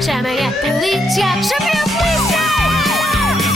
Chamem a polícia! Chamem a polícia!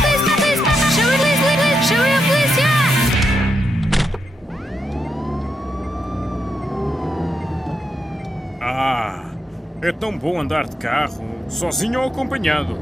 Polícia, polícia! Chamem a polícia! Chamem a polícia! Ah, é tão bom andar de carro, sozinho ou acompanhado.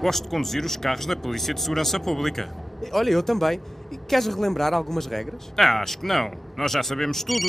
Gosto de conduzir os carros da Polícia de Segurança Pública. Olha, eu também. Queres relembrar algumas regras? Ah, acho que não. Nós já sabemos tudo.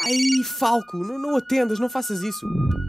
Ai, Falco, não, não atendas, não faças isso.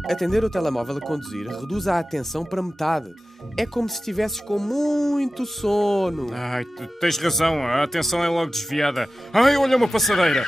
Atender o telemóvel a conduzir reduz a atenção para metade. É como se estivesses com muito sono. Ai, tu tens razão, a atenção é logo desviada. Ai, olha uma passadeira.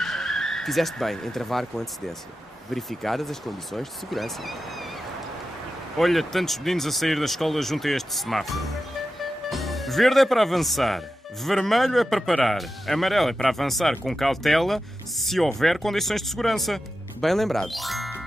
Fizeste bem em travar com antecedência. Verificadas as condições de segurança. Olha, tantos meninos a sair da escola junto a este semáforo. Verde é para avançar, vermelho é para parar, amarelo é para avançar com cautela se houver condições de segurança. Bem lembrado.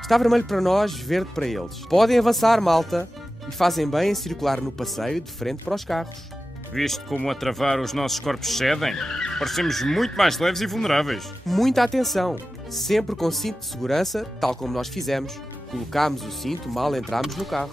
Está vermelho para nós, verde para eles. Podem avançar, malta. E fazem bem em circular no passeio de frente para os carros. Viste como a travar os nossos corpos cedem? Parecemos muito mais leves e vulneráveis. Muita atenção! Sempre com cinto de segurança, tal como nós fizemos. Colocámos o cinto mal entramos no carro.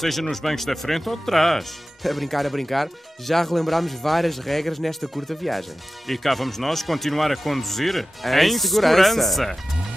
Seja nos bancos da frente ou de trás. A brincar, a brincar, já relembramos várias regras nesta curta viagem. E cá vamos nós continuar a conduzir Em segurança. segurança.